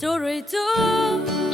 ကျိုးတွေကျိုး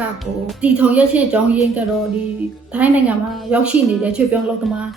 ဒီသမကကိုတီထုံရက်ချင်းအကြောင်းရင်းကတော့ဒီထိုင်းနိုင်ငံမှာရောက်ရှိနေတဲ့ချွေပြောင်းလောက်သမား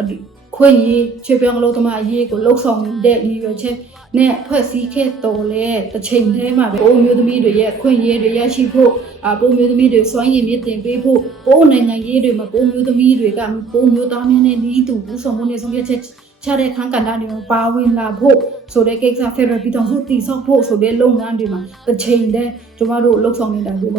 အဒီခွင့်ရေးချွေပြောင်းလောက်သမားအရေးကိုလှုပ်ဆောင်တဲ့ရည်ရွယ်ချက်နဲ့ဖွဲ့စည်းခဲ့တော်လဲတစ်ချိန်တည်းမှာပဲပိုးမျိုးသမီးတွေရဲ့ခွင့်ရေးတွေရရှိဖို့အပိုးမျိုးသမီးတွေစွမ်းရည်မြင့်တင်ပေးဖို့ပိုးနိုင်ငံရေးတွေမှာပိုးမျိုးသမီးတွေကပိုးမျိုးသားများနဲ့ဤသူဘူးဆောင်မှုနဲ့ဆုံးဖြတ်ချက် ချတဲ့ခန်းကဏ္ဍတွေမှာပါဝင်လာဖို့ဆိုတဲ့ကိစ္စဖက်ဒရယ်ပြည်ထောင်စုတည်ဆောက်ဖို့ဆိုတဲ့လုပ်ငန်းတွေမှာတစ်ချိန်တည်းကျမတို့လှုပ်ဆောင်နေတာတွေလ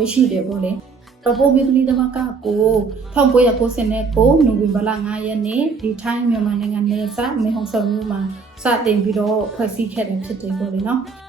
ည်းရှိတယ်ပေါ့လေ။တော့ပို့ပြီးသမီးသမကကို1999နိုဝင်ဘာလ9ရက်နေ့ဒီထိုင်းမြန်မာနိုင်ငံနယ်စပ်မေဟုံဆုံမြို့မှာစတင်ပြီးတော့ဖွဲ့စည်းခဲ့တယ်ဖြစ်တယ်ပေါ့လေနော်။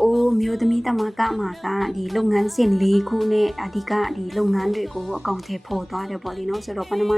အိုးမျိုးသမီးတမကမှာကဒီလုပ်ငန်းစဉ်လေးခုနဲ့အဓိကဒီလုပ်ငန်းတွေကိုအကောင့်ထဲပေါ်သွားတယ်ပေါ့လေနော်ဆိုတော့ပထမ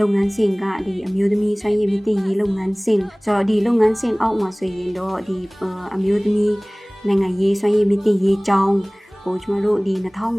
လုပ်ငန်းစဉ်ကဒီအမျိုးသမီးစွမ်းရည်မြင့်တင်ရေးလုပ်ငန်းစဉ်ဆိုတော့ဒီလုပ်ငန်းစဉ်အောက်မှာဆိုရင်တော့ဒီအမျိုးသမီးနိုင်ငံရေးစွမ်းရည်မြင့်တင်ရေးကြောင်းဟိုကျမတို့ဒီ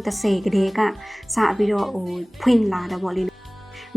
2010ကတည်းကစပြီးတော့ဟိုဖွင့်လာတယ်ပေါ့လေ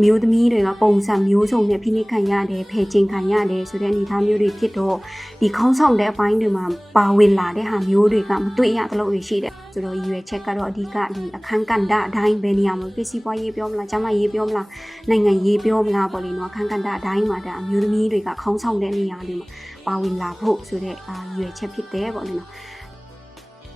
မျိုးသမီးတွေကပုံစံမျိုးစုံနဲ့ဖိနှိပ်ခံရတယ်ဖယ်ကျင်ခံရတယ်ဆိုတဲ့အနေအထားမျိုးတွေဖြစ်တော့ဒီခေါင်းဆောင်တဲ့အပိုင်းတွေမှာပါဝင်လာတဲ့ဟာမျိုးတွေကမတွေ့ရသလိုတွေရှိတယ်ဆိုတော့ရည်ရွယ်ချက်ကတော့အဓိကဒီအခန်းကဏ္ဍအတိုင်းပဲနေရာမှာပစ္စည်းပွားရေးပြောမလားကျမရေးပြောမလားနိုင်ငံရေးပြောမလားပေါ့လေနော်အခန်းကဏ္ဍအတိုင်းမှာဒါအမျိုးသမီးတွေကခေါင်းဆောင်တဲ့နေရာတွေမှာပါဝင်လာဖို့ဆိုတဲ့အာရည်ရွယ်ချက်ဖြစ်တယ်ပေါ့လေနော်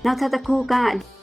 နောက်ထပ်တစ်ခုက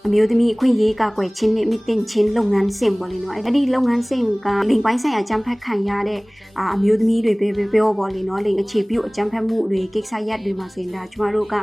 အမျိုးသမီးအခွင့်အရေးကကွယ်ချင်းနဲ့မြင့်တင်ချင်းလုပ်ငန်းစဉ်ပေါ့လေနော်အဲ့ဒီလုပ်ငန်းစဉ်ကလိန်ပိုင်းဆိုင်ရာအကြမ်းဖက်ခံရတဲ့အာအမျိုးသမီးတွေပဲပဲပြောပေါ့လေနော်လိန်အခြေပြုအကြမ်းဖက်မှုတွေကိစ္စရပ်တွေမှာဆိုရင်ဒါကျမတို့က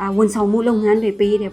အာဝန်ဆောင်မှုလုပ်ငန်းတွေပေးတယ်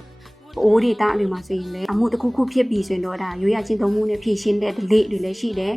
အိုးဒေတာတွေမှာဆိုရင်လည်းအမှုတစ်ခုခုဖြစ်ပြီဆိုရင်တော့ဒါရိုးရချင်းသုံးမှုနဲ့ဖြည့်ရှင်းတဲ့ delay တွေလည်းရှိတယ်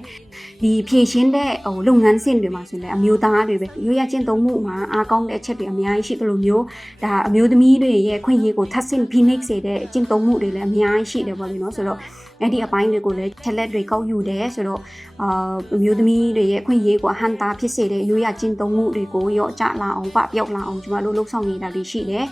ဒီဖြည့်ရှင်းတဲ့ဟိုလုပ်ငန်းစဉ်တွေမှာဆိုရင်လည်းအမျိုးသားတွေပဲရိုးရချင်းသုံးမှုမှာအားကောင်းတဲ့အချက်တွေအများကြီးရှိတယ်လို့မျိုးဒါအမျိုးသမီးတွေရဲ့ခွင့်ရေးကိုထပ်ဆင့် phoenix စေတဲ့အကျင့်သုံးမှုတွေလည်းအများကြီးရှိတယ်ပေါ့လေနော်ဆိုတော့အဲ့ဒီအပိုင်းတွေကိုလည်းချက်လက်တွေကောက်ယူတယ်ဆိုတော့အာအမျိုးသမီးတွေရဲ့ခွင့်ရေးကိုအဟန်တာဖြစ်စေတဲ့ရိုးရချင်းသုံးမှုတွေကိုရော့ကျလာအောင်ပပြောက်လာအောင်ကျမတို့လှုပ်ဆောင်နေတာတွေရှိတယ်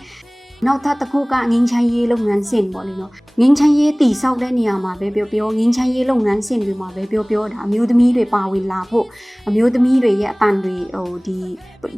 နောက်ထပ်တစ်ခုကငင်းချမ်းရေးလုပ်ငန်းစဉ်ပေါ့လေနော်ငင်းချမ်းရေးတည်ဆောက်တဲ့နေရာမှာပဲပြောပြောငင်းချမ်းရေးလုပ်ငန်းစဉ်တွေမှာပဲပြောပြောဒါအမျိုးသမီးတွေပါဝင်လာဖို့အမျိုးသမီးတွေရဲ့အတန်တွေဟိုဒီ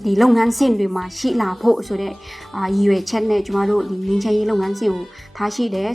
ဒီလုပ်ငန်းစဉ်တွေမှာရှိလာဖို့ဆိုတဲ့အာရည်ရွယ်ချက်နဲ့ကျမတို့ဒီငင်းချမ်းရေးလုပ်ငန်းစဉ်ကိုထားရှိတယ်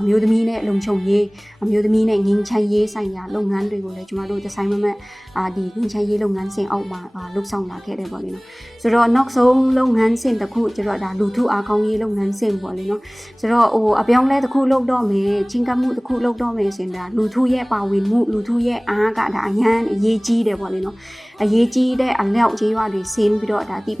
အမျိုးသမီးနဲ့လုံခြုံရေးအမျိုးသမီးနဲ့ငင်းချမ်းရေးဆိုင်ရာလုပ်ငန်းတွေကိုလည်းကျမတို့ဒီဇိုင်းမမတ်အာဒီငင်းချမ်းရေးလုပ်ငန်းစဉ်အောက်မှာအာလှုပ်ဆောင်လာခဲ့တယ်ပေါ့လေနော်ဆိုတော့နောက်ဆုံးလုပ်ငန်းစဉ်တစ်ခုကျတော့ဒါလူထုအားကောင်းရေးလုပ်ငန်းစဉ်ပေါ့လေနော်ဆိုတော့ဟိုအပြောင်းလဲတစ်ခုလုပ်တော့မယ်ချင်းကပ်မှုတစ်ခုလုပ်တော့မယ်ဆိုရင်ဒါလူထုရဲ့ပါဝင်မှုလူထုရဲ့အားကဒါအရန်အရေးကြီးတယ်ပေါ့လေနော်အရေးကြီးတဲ့အလျောက်ကြေးရွာတွေဆင်းပြီးတော့ဒါတိပ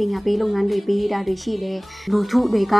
ညာပေးလုပ်ငန်းတွေပေးတာတွေရှိတယ်လူထုတွေက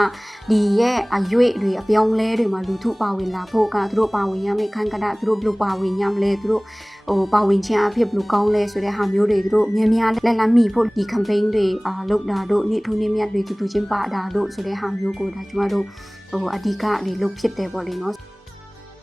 ဒီရဲ့အရွေ့တွေအပြောင်းလဲတွေမှာလူထုပါဝင်လာဖို့ကသူတို့ပါဝင်ရမယ့်ခန်းကဏ္ဍသူတို့ဘယ်လိုပါဝင်ရမလဲသူတို့ဟိုပါဝင်ခြင်းအဖြစ်ဘယ်လိုကောင်းလဲဆိုတဲ့ဟာမျိုးတွေသူတို့များများလက်လက်မိဖို့ဒီ campaign တွေအာလုပ်တာတို့နေ့ထိုးနေ့မြတ်တွေတူတူချင်းပါတာတို့ဆိုတဲ့ဟာမျိုးကိုဒါကျမတို့ဟိုအဓိကတွေလုပ်ဖြစ်တယ်ပေါ့လေနော်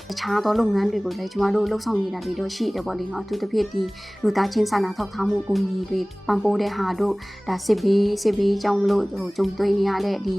တခြားသောလုပ်ငန်းတွေကိုလည်းကျမတို့လှုပ်ဆောင်နေတာတွေတော့ရှိတယ်ပေါ့လေနော်အထူးသဖြင့်ဒီလူသားချင်းစာနာထောက်ထားမှုအကူအညီတွေပံ့ပိုးတဲ့ဟာတို့ဒါစစ်ဘေးစစ်ဘေးကြောင့်မလို့ဟိုကြုံတွေ့နေရတဲ့ဒီ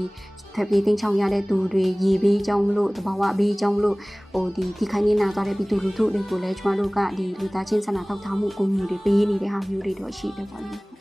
ဖက်ပြေးတင်းချောင်ရတဲ့သူတွေရေဘေးကြောင့်မလို့တဘာဝဘေးကြောင့်မလို့ဟိုဒီဒီခိုင်းနေနာသွားတဲ့ပြည်သူလူထုတွေကိုလည်းကျမတို့ကဒီလူသားချင်းစာနာထောက်ထားမှုအကူအညီတွေပေးနေတဲ့ဟာမျိုးတွေတော့ရှိတယ်ပေါ့လေ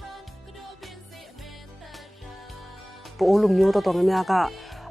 ပိုးလူမျိုးတော်တော်များများက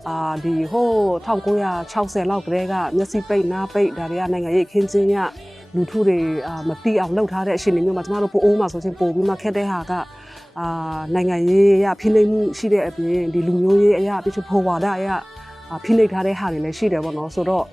အာဒီဟို1960လောက်ကတည်းကမျက်စိပိတ်နားပိတ်ဒါတွေကနိုင်ငံရေးခင်းချင်းရလူထုတွေအာမတိအောင်လှုပ်ထားတဲ့အရှင်တွေမျိုးမှာကျမတို့ပိုအိုးမှာဆိုချင်းပိုပြီးမှခက်တဲ့ဟာကအာနိုင်ငံရေးရဖိနှိပ်မှုရှိတဲ့အပြင်ဒီလူမျိုးရေးအရာပြချဖော်ဝါဒအရာအာဖိနှိပ်ထားတဲ့ဟာတွေလည်းရှိတယ်ပေါ့နော်ဆိုတော့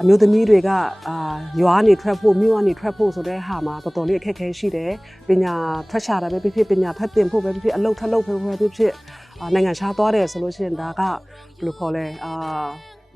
အမျိုးသမီးတွေကအာရွာနေထွက်ဖို့မြို့ကနေထွက်ဖို့ဆိုတဲ့ဟာမှာတော်တော်လေးအခက်အခဲရှိတယ်ပညာထွက်ရှာတာပဲဖြစ်ဖြစ်ပညာဖတ်တင်ဖို့ပဲဖြစ်ဖြစ်အလုပ်ထပ်လုပ်ဖို့ပဲဖြစ်ဖြစ်အာ နိုင်ငံခြားသွားတယ်ဆိုလို့ရှိရင်ဒါကဘယ်လိုခေါ်လဲအာ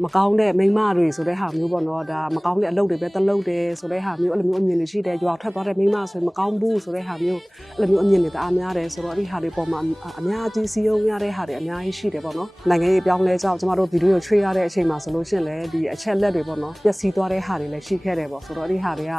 မကောင်းတဲ့မိန်းမတွေဆိုတဲ့ဟာမျိုးပေါ့နော်ဒါမကောင်းတဲ့အလုပ်တွေပဲတလုပ်တယ်ဆိုတဲ့ဟာမျိုးအဲ့လိုမျိုးအမြင်တွေရှိတယ်ကြွာထွက်သွားတဲ့မိန်းမဆိုရင်မကောင်းဘူးဆိုတဲ့ဟာမျိုးအဲ့လိုမျိုးအမြင်တွေတအားများတယ်ဆိုတော့အဲ့ဒီဟာတွေပေါ်မှာအများကြီးစီးရုံးရတဲ့ဟာတွေအများကြီးရှိတယ်ပေါ့နော်နိုင်ငံရေးပြောင်းလဲကြောင့်ကျမတို့ဗီဒီယိုချွေးရတဲ့အချိန်မှာဆိုလို့ရှိရင်လည်းဒီအချက်လက်တွေပေါ့နော်ပျက်စီးသွားတဲ့ဟာတွေလည်းရှိခဲ့တယ်ပေါ့ဆိုတော့အဲ့ဒီဟာတွေက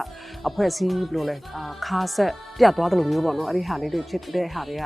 အဖွဲ့အစည်းဘယ်လိုလဲအာခါဆက်ပြတ်သွားတယ်လို့မျိုးပေါ့နော်အဲ့ဒီဟာလေးတွေဖြစ်တဲ့ဟာတွေက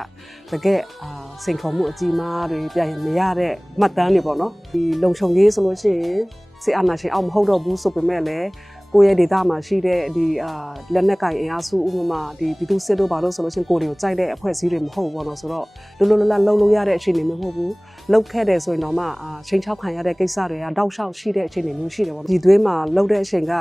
တကယ်အာစိန်ခေါ်မှုအကြီးမားတွေပြန်မရတဲ့မှတ်တမ်းတွေပေါ့နော်ဒီလုံခြုံရေးဆိုလို့ရှိရင်စစ်အာဏာရှင်အောက်မဟုတ်တော့ဘူးဆိုပေမဲ့လည်းကိုယ့်ရဲ့ဒေတာမှာရှိတဲ့ဒီအာလက်နက်ကင်အင်အားစုဥပမာဒီပြည်သူစစ်တို့ဘာလို့ဆိုလို့ရှိရင်ကိုယ်တွေကိုကြိုက်တဲ့အဖွဲ့အစည်းတွေမဟုတ်ဘူးပေါ့နော်ဆိုတော့လွတ်လွတ်လပ်လပ်လှုပ်လို့ရတဲ့အခြေအနေမျိုးမဟုတ်ဘူးလှုပ်ခဲ့တယ်ဆိုရင်တော့မှအာချိန်ချောက်ခံရတဲ့ကိစ္စတွေကတောက်လျှောက်ရှိတဲ့အခြေအနေမျိုးရှိတယ်ပေါ့ဒီသွေးမှာလှုပ်တဲ့အချိန်က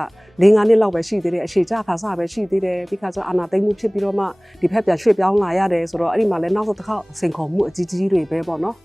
၄၅နှစ်လောက်ပဲရှိသေးတယ်အချိန်ကြာခါစားပဲရှိသေးတယ်ပြီးခါကျအာနာသိမ့်မှုဖြစ်ပြီးတော့မှဒီဖက်ပြန်ရွှေ့ပြောင်းလာရတယ်ဆိုတော့အဲ့ဒီမှာလည်းနောက်တစ်ခါစိန်ခေါ်မှုအကြီးကြီးတွေပဲပေါ့နော်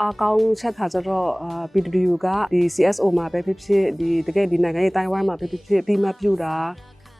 အကောင်းချက်ခါကျတော့အာ PWU ကဒီ CSO မှာပဲဖြစ်ဖြစ်ဒီတကယ်ဒီနိုင်ငံရေးတိုင်းဝိုင်းမှာပဲဖြစ်ဖြစ်ပြီးမှပြုတာ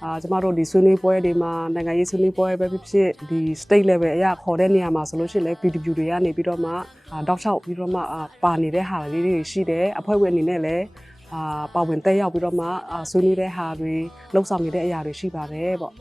အာကျမတို့ဒီဆွေးနွေးပွဲတွေမှာနိုင်ငံရေးဆွေးနွေးပွဲပဲဖြစ်ဖြစ်ဒီ state level အရာခေါ်တဲ့နေရာမှာဆိုလို့ရှိရင်လည်း PWU တွေကနေပြီးတော့မှအာတောက်လျှောက်ပြီးတော့မှအာပါနေတဲ့ဟာလေးတွေရှိတယ်အဖွဲ့ဝင်အနေနဲ့လည်းအာပါဝင်တက်ရောက်ပြီးတော့မှအာဆွေးနွေးတဲ့ဟာတွေလှုပ်ဆောင်နေတဲ့အရာတွေရှိပါတယ်ပေါ့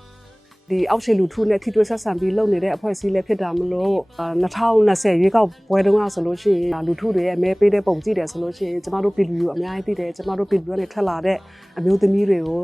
ဒီအောက်ခြေလူထုနဲ့ထိတွေ့ဆက်ဆံပြီးလုပ်နေတဲ့အဖွဲ့အစည်းလည်းဖြစ်တာမလို့အာ2020ရွေးကောက်ပွဲတုန်းကဆိုလို့ရှိရင်လူထုတွေရဲ့မဲပေးတဲ့ပုံကြည့်တယ်ဆိုလို့ရှိရင်ကျမတို့ PLU အများကြီးသိတယ်ကျမတို့ PLU ကနေထွက်လာတဲ့အမျိုးသမီးတွေကို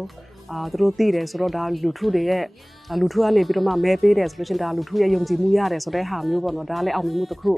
အာသူတို့သိတယ်ဆိုတော့ဒါလူထုတွေရဲ့အာလူထုကနေပြီးတော့မှမဲပေးတယ်ဆိုလို့ရှိရင်ဒါလူထုရဲ့ယုံကြည်မှုရတယ်ဆိုတဲ့ဟာမျိုးပေါ့နော်ဒါလည်းအောင်မြင်မှုတစ်ခု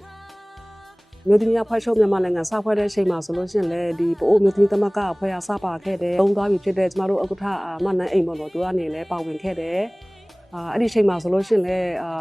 မြို့သမီးအဖွဲ့ချုပ်မြန်မာနိုင်ငံစဖွဲ့တဲ့အချိန်မှာဆိုလို့ရှိရင်လည်းဒီပို့မြို့သမီးသမဂ္ဂအဖွဲ့အစပါခဲ့တယ်။သုံးသွားပြီဖြစ်တဲ့ကျမတို့ဥက္ကဋ္ဌအာမနန်းအိမ်ပေါ့နော်သူကနေလည်းပါဝင်ခဲ့တယ်။ အာအဲ့ဒီအချိန်မှာဆိုလို့ရှိရင်လည်းအာ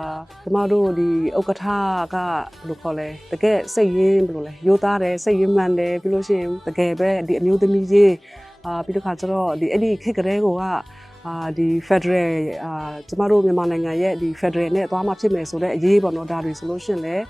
ကျမတို့ဒီဥက္ကဋ္ဌကဘယ်လိုခေါ်လဲတကယ်စိတ်ရင်းဘယ်လိုလဲရိုးသားတယ်စိတ်ရင်းမှန်တယ်ပြီးလို့ရှိရင်တကယ်ပဲဒီအမျိုးသမီးကြီးအာပြီးတော့ခါကျတော့ဒီအဲ့ဒီခေတ်ကလေးကအာဒီ Federal အာကျမတို့မြန်မာနိုင်ငံရဲ့ဒီ Federal နဲ့သွားမှဖြစ်မယ်ဆိုတဲ့အရေးပေါ့နော်ဒါတွေဆိုလို့ရှိရင်လည်း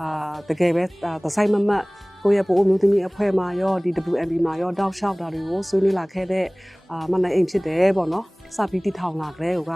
အာတကယ်ပဲအာသဆိုင်မမတ်ကိုယ့်ရဲ့ပို့အမျိုးသမီးအဖွဲ့မှာရောဒီ WMB မှာရောတောက်လျှောက်တာတွေကိုဆွေးနွေးလာခဲ့တဲ့အာမနိုင်အိမ်ဖြစ်တယ်ပေါ့နော်စပြီးတည်ထောင်လာကြတဲ့က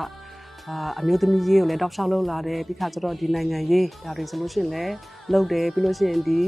အာအမျိုးသမီးရေးကိုလည်းတောက်လျှောက်လုပ်လာတယ်ပြီးခါကျတော့ဒီနိုင်ငံရေးဒါတွေဆိုလို့ရှိရင်လည်းလုပ်တယ်ပြီးလို့ရှိရင်ဒီ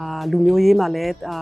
အာလူမျိုးရေးမှာလည်းအာ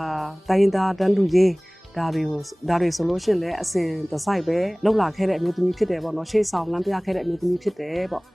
တိုင်းရင်းသားတန်းတူရေးဒါတွေကိုဒါတွေဆိုလို့ရှိရင်လည်းအစဉ်တစိုက်ပဲလှုပ်လာခဲ့တဲ့အမျိုးသမီးဖြစ်တယ်ပေါ့နော်ရှေ့ဆောင်လမ်းပြခဲ့တဲ့အမျိုးသမီးဖြစ်တယ်ပေါ့ဒီ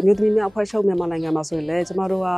အမျိုးသမီးများအဖွဲ့ချုပ်မြန်မာနိုင်ငံမှာဆိုရင်လည်းကျမတို့က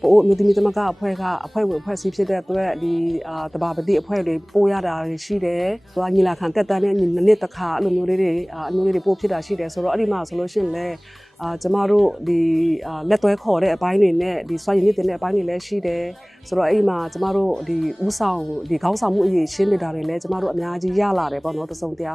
ပို့အမျိုးသမီးသမဂ္ဂအဖွဲ့ကအဖွဲ့ဝင်အဖွဲ့အစည်းဖြစ်တဲ့အတွက်ဒီအာတဘာပတိအဖွဲ့တွေပို့ရတာတွေရှိတယ်။သူကညီလာခံတက်တန်းနဲ့နှစ်နှစ်တစ်ခါအဲ့လိုမျိုးလေးတွေအာအမျိုးလေးတွေပို့ဖြစ်တာရှိတယ်ဆိုတော့အဲ့ဒီမှာဆိုလို့ရှိရင်လည်းအာကျမတို့ဒီအာလက်သွဲခေါ်တဲ့အပိုင်းတွေနဲ့ဒီစွမ်းရည်မြင့်တင်တဲ့အပိုင်းတွေလည်းရှိတယ်ဆိုတော့အဲ့ဒီမှာကျမတို့ဒီဥဆောင်ဒီခေါင်းဆောင်မှုအရေးရှင်းနေတာတွေလည်းကျမတို့အများကြီးရလာတယ်ပေါ့နော်တစုံတရာ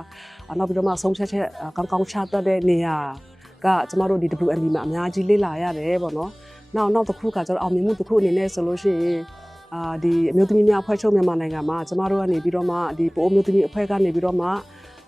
အာနောက်ပြီးတော့မှဆုံးဖြတ်ချက်အာကောင်းကောင်းချတတ်တဲ့နေရာ ကကျမတို့ဒီ WND မှာအများကြီးလေ့လာရတယ်ပေါ့နော်နောက်နောက်တစ်ခုကကျတော့အောင်မြင်မှုတစ်ခုအနေနဲ့ဆိုလို့ရှိရင်အာဒီအမျိုးသမီးများအဖွဲ့ချုပ်မြန်မာနိုင်ငံမှာကျမတို့ကနေပြီးတော့မှဒီပိုအမျိုးသမီးအဖွဲ့ကနေပြီးတော့မှ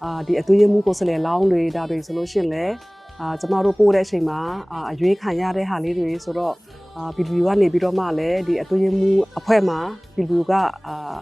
အာဒီအသွေးရမှုကိုယ်စားလှယ်လောင်းတွေဒါတွေဆိုလို့ရှိရင်လည်းအာကျမတို့ပို့တဲ့အချိန်မှာအာအရွေးခံရတဲ့ဟာလေးတွေဆိုတော့အာ PW ကနေပြီးတော့မှလည်းဒီအသွေးရမှုအဖွဲ့မှာ PW ကအာ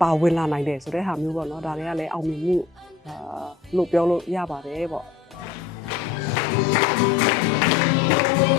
ပါဝင်လာနိုင်တယ်ဆိုတဲ့ဟာမျိုးပေါ့နော်ဒါတွေကလည်းအောင်မြင်မှုအာလို့ပြောလို့ရပါတယ်ပေါ့ Thank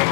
you.